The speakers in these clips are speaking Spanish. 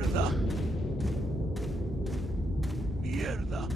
Mierda. Mierda.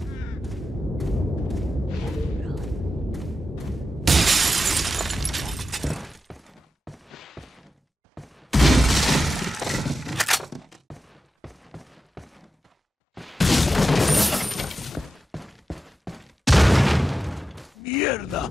¡Mierda!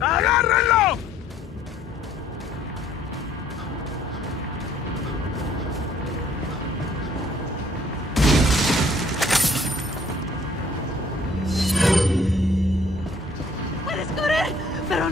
¡Agárrenlo!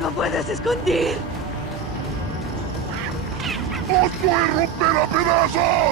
no puedes escondir. Vos puedes romper a pedazos!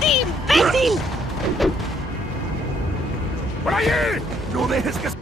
Team, team, ¡No dejes que...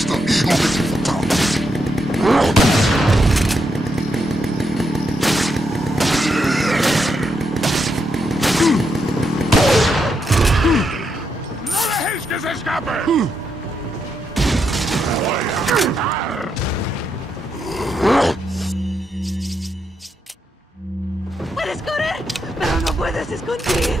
¡Puedes correr! ¡Pero no puedes esconder!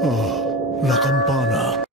Oh, la campana.